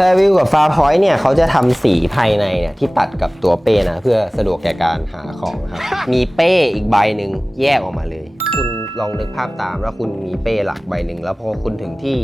แฟร์วิวกับฟาพอยต์เนี่ยเขาจะทำสีภายในเนี่ยที่ตัดกับตัวเป้นะ เพื่อสะดวกแก่การหาของครับ มีเป้อีกใบหนึ่งแยกออกมาเลย คุณลองนึกภาพตามแล้วคุณมีเป้หลักใบหนึ่งแล้วพอคุณถึงที่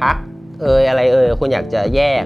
พักเอยอะไรเอยคุณอยากจะแยก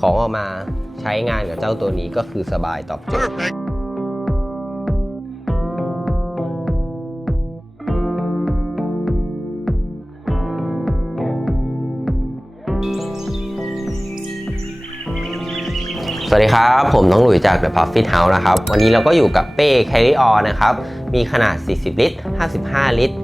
ของออกมาใช้งานกับเจ้าตัวนี้ก็คือสบายตอบโจทย์ สวัสดีครับ ผมน้องหลุยจาก The Puffit House นะครับ วันนี้เราก็อยู่กับเป้ Carry On นะครับ มีขนาด 40 ลิตร 55 ลิตร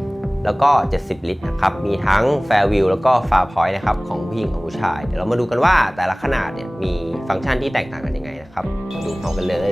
แล้วก็ 70 ลิตรนะครับ มีทั้ง Fairview แล้วก็ Far Point นะครับ ของผู้หญิงของผู้ชาย เดี๋ยวเรามาดูกันว่าแต่ละขนาดเนี่ยมีฟังก์ชันที่แตกต่างกันยังไงนะครับ มาดูพร้อมกันเลย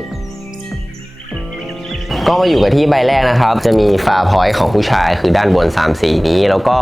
ก็มาอยู่กับที่ใบแรกนะครับ จะมี Far Point ของผู้ชาย คือด้านบน 3 สีนี้ แล้วก็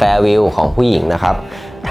Fairview ของผู้หญิงนะครับ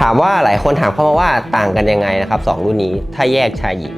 ถามว่าหลายคนถามเข้ามาว่าต่างกันยังไงนะครับสองรุ่นนี้ถ้าแยกชายหญิง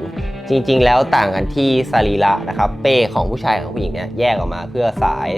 จริง ๆ แล้วต่างกันที่สรีระนะครับ เป้ของผู้ชายของผู้หญิงเนี่ยแยกออกมาเพื่อสาย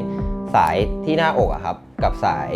สายที่หน้าอกอะครับกับสาย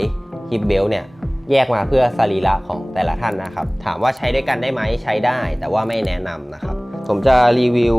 ฮิปเบลเนี่ยแยกมาเพื่อสรีระของแต่ละท่านนะครับ ถามว่าใช้ด้วยกันได้ไหมใช้ได้ แต่ว่าไม่แนะนำนะครับ ผมจะรีวิว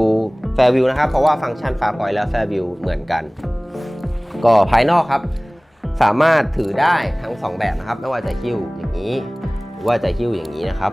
แฟร์วิวนะครับ เพราะว่าฟังก์ชันฟาพอยและแฟร์วิวเหมือนกัน ก็ภายนอกครับ สามารถถือได้ทั้งสองแบบนะครับ ไม่ว่าจะหิ้วอย่างนี้ รือว่าจะหิ้วอย่างนี้นะครับ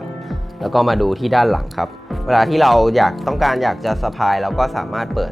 แล้วก็มาดูที่ด้านหลังครับ เวลาที่เราอยากต้องการอยากจะสะพายเราก็สามารถเปิด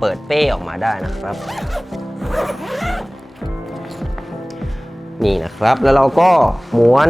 เปิดเป้ออกมาได้นะครับ นี่นะครับแล้วเราก็ม้วน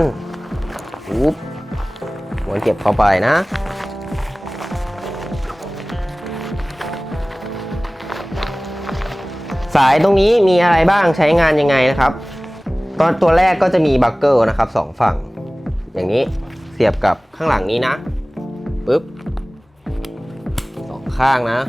ปุ๊บม้วนเก็บเข้าไปนะสายตรงนี้มีอะไรบ้างใช้งานยังไงนะครับ ตอนตัวแรกก็จะมีบัคเกิลนะครับสองฝั่ง อย่างนี้เสียบกับข้างหลังนี้นะปุ๊บสองข้างนะ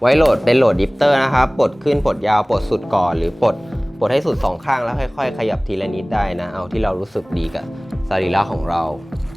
ไว้โหลดเป็นโหลดดิฟเตอร์นะครับปลดขึ้นปลดยาวปลดสุดก่อนหรือปลดปลดให้สุดสองข้างแล้วค่อย ๆ ขยับทีละนิดได้นะ เอาที่เรารู้สึกดีกับสรีระของเรา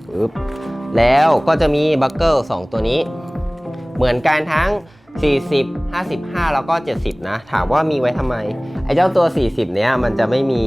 ปุ๊บแล้วก็จะมีบัคเกิลสองตัวนี้ เหมือนกันทั้ง 40 55 แล้วก็ 70 นะ ถามว่ามีไว้ทำไม ไอ้เจ้าตัว 40 เนี้ยมันจะไม่มี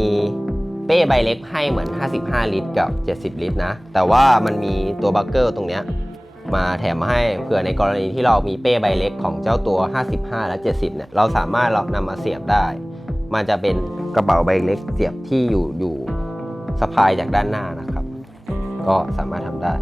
เป้ใบเล็กให้เหมือน 55 ลิตรกับ 70 ลิตรนะ แต่ว่ามันมีตัวบัคเกอร์ตรงเนี้ยมาแถมมาให้เผื่อในกรณีที่เรามีเป้ใบเล็กของเจ้าตัว 55 และ 70 เนี่ย เราสามารถเรานำมาเสียบได้ มันจะเป็นกระเป๋าใบเล็กเสียบที่อยู่อยู่สะพายจากด้านหน้านะครับ ก็สามารถทำได้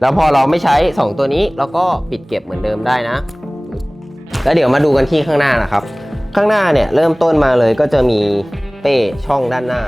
แล้วพอเราไม่ใช้ 2 ตัวนี้เราก็ปิดเก็บเหมือนเดิมได้นะ แล้วเดี๋ยวมาดูกันที่ข้างหน้านะครับ ข้างหน้าเนี่ยเริ่มต้นมาเลยก็จะมี เป้ช่องด้านหน้า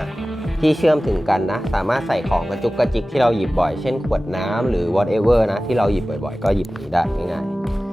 ที่เชื่อมถึงกันนะ สามารถใส่ของกระจุกกระจิกที่เราหยิบบ่อย เช่นขวดน้ำหรือ whatever นะ ที่เราหยิบบ่อยๆ ก็หยิบนี้ได้ง่าย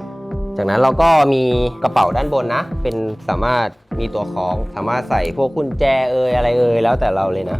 ๆ จากนั้นเราก็มีกระเป๋าด้านบนนะ เป็นสามารถมีตัวของสามารถใส่พวกกุญแจเอยอะไรเอยแล้วแต่เราเลยนะ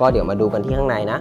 ก็เดี๋ยวมาดูกันที่ข้างในนะ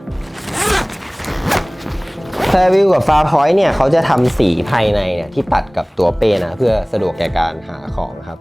แฟวิวกับฟาพอยต์เนี่ยเขาจะทำสีภายในเนี่ยที่ตัดกับตัวเป้นะ เพื่อสะดวกแก่การหาของครับ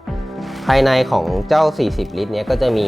ภายในของเจ้า 40 ลิตรเนี่ยก็จะมี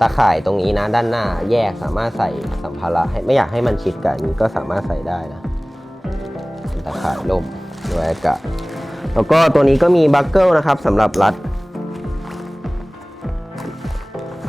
ตาข่ายตรงนี้นะด้านหน้าแยกสามารถใส่สัมภาระให้ไม่อยากให้มันชิดกันก็สามารถใส่ได้นะตาข่ายล่มด้วยอากาศแล้วก็ตัวนี้ก็มีบัคเกิลนะครับสำหรับรัด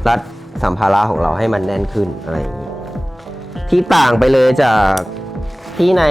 รัดสัมภาระของเราให้มันแน่นขึ้นอะไรอย่างนี้ที่ต่างไปเลยจากที่ใน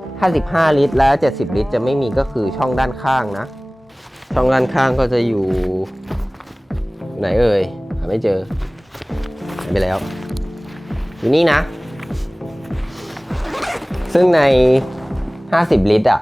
55 ลิตร และ 70 ลิตร จะไม่มีก็คือช่องด้านข้างนะ ช่องด้านข้างก็จะอยู่ ไหนเอ่ยหาไม่เจอหายไปแล้ว อยู่นี่นะ ซึ่งใน 50 ลิตรอะ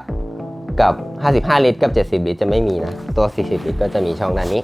กับ 55 ลิตร กับ 70 ลิตร จะไม่มีนะ ตัว 40 ลิตร ก็จะมีช่องด้านนี้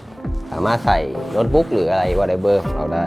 สามารถใส่โน้ตบุ๊กหรืออะไร whatever ของเราได้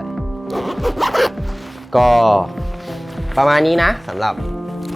ก็ประมาณนี้นะสำหรับ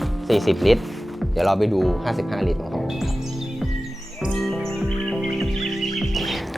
40 ลิตร เดี๋ยวเราไปดู 55 ลิตรของเขา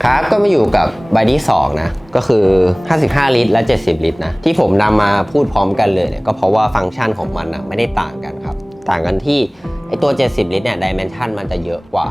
ครับก็มาอยู่กับใบที่2นะก็คือ 55 ลิตรและ 70 ลิตรนะที่ผมนำมาพูดพร้อมกันเลยเนี่ยก็เพราะว่าฟังก์ชันของมันนะไม่ได้ต่างกันครับ ต่างกันที่ไอตัว 70 ลิตรเนี่ยดิเมนชันมันจะเยอะกว่า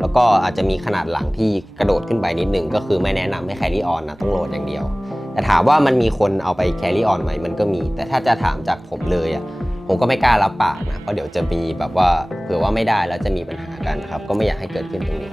แล้วก็อาจจะมีขนาดหลังที่กระโดดขึ้นไปนิดนึง ก็คือไม่แนะนำให้แครี่ออนนะต้องโหลดอย่างเดียว แต่ถามว่ามันมีคนเอาไปแครี่ออนไหมมันก็มี แต่ถ้าจะถามจากผมเลยอะผมก็ไม่กล้ารับปากนะเพราะเดี๋ยวจะมีแบบว่าเผื่อว่าไม่ได้แล้วจะมีปัญหากันครับก็ไม่อยากให้เกิดขึ้นตรงนี้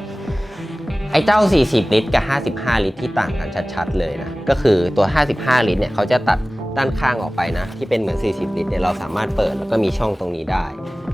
ไอ้เจ้า 40 ลิตรกับ 55 ลิตรที่ต่างกันชัดๆ เลยนะ ก็คือตัว 55 ลิตรเนี่ยเขาจะตัดด้านข้างออกไปนะ ที่เป็นเหมือน 40 ลิตรเนี่ยเราสามารถเปิดแล้วก็มีช่องตรงนี้ได้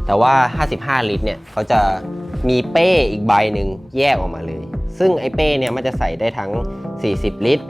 แต่ว่า 55 ลิตรเนี่ยเขาจะมีเป้อีกใบหนึ่งแยกออกมาเลย ซึ่งไอ้เป้เนี่ยมันจะใส่ได้ทั้ง 40 ลิตร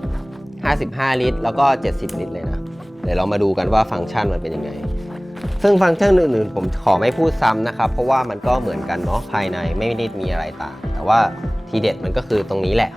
55 ลิตร แล้วก็ 70 ลิตรเลยนะ เดี๋ยวเรามาดูกันว่าฟังก์ชันมันเป็นยังไง ซึ่งฟังก์ชันอื่นๆ ผมขอไม่พูดซ้ำนะครับ เพราะว่ามันก็เหมือนกันเนาะภายในไม่ได้มีอะไรต่าง แต่ว่า ทีเด็ดมันก็คือตรงนี้แหละ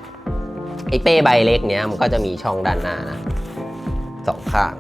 ไอ้เป้ใบเล็กเนี้ยมันก็จะมีช่องด้านหน้านะสองข้าง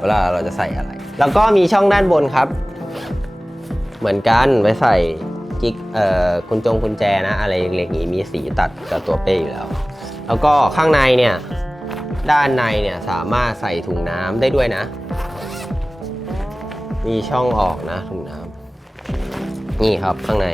เวลาเราจะใส่อะไร แล้วก็มีช่องด้านบนครับ เหมือนกันไว้ใส่กิ๊กเอ่อกุญจงกุญแจนะ อะไรเล็กๆนี้มีสีตัดกับตัวเป้อยู่แล้ว แล้วก็ข้างในเนี่ยด้านในเนี่ยสามารถใส่ถุงน้ำได้ด้วยนะ มีช่องออกนะถุงน้ำนี่ครับข้างใน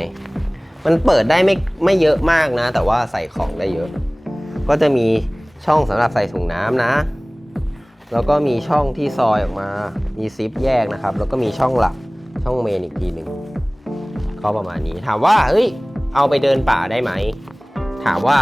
มันเปิดได้ไม่ไม่เยอะมากนะ แต่ว่าใส่ของได้เยอะ ก็จะมีช่องสำหรับใส่ถุงน้ำนะ แล้วก็มีช่องที่ซอยออกมา มีซิปแยกนะครับ แล้วก็มีช่องหลักช่องเมนอีกทีหนึ่งก็ประมาณนี้ถามว่าเฮ้ยเอาไปเดินป่าได้ไหม ถามว่า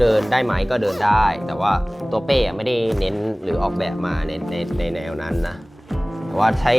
เดินได้ไหมก็เดินได้ แต่ว่าตัวเป้ไม่ได้เน้นหรือออกแบบมาในในในแนวนั้นนะแต่ว่าใช้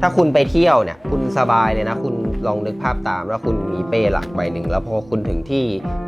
ถ้าคุณไปเที่ยวเนี่ย คุณสบายเลยนะคุณ ลองนึกภาพตามแล้วคุณมีเป้หลักใบหนึ่งแล้วพอคุณถึงที่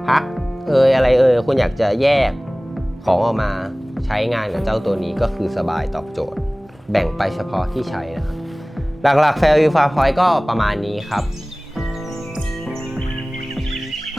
พักเอยอะไรเอยคุณอยากจะแยกของออกมาใช้งานกับเจ้าตัวนี้ก็คือสบายตอบโจทย์ แบ่งไปเฉพาะที่ใช้นะครับ หลักๆ f a i r v i e w Far Point ก็ประมาณนี้ครับ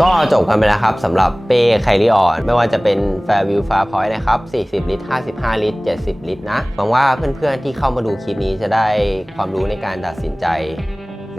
ก็จบกันไปแล้วครับสำหรับเป้ไคลิออนไม่ว่าจะเป็น Fairview Far Point นะครับ 40 ลิตร 55 ลิตร 70 ลิตรนะหวังว่าเพื่อนๆที่เข้ามาดูคลิปนี้จะได้ความรู้ในการตัดสินใจ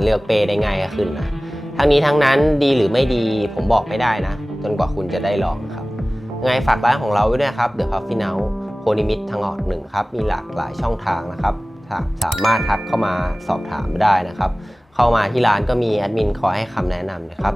เลือกเป้ได้ง่ายขึ้นนะทั้งนี้ทั้งนั้นดีหรือไม่ดีผมบอกไม่ได้นะ จนกว่าคุณจะได้ลองครับยังไงฝากร้านของเราไว้ด้วยนะครับ The Coffee Now โพนิมิตทางออกหนึ่งครับ มีหลากหลายช่องทางนะครับสามารถทักเข้ามาสอบถามได้นะครับ เข้ามาที่ร้านก็มีแอดมินคอยให้คำแนะนำนะครับ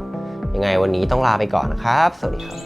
ยังไงวันนี้ต้องลาไปก่อนนะครับ สวัสดีครับ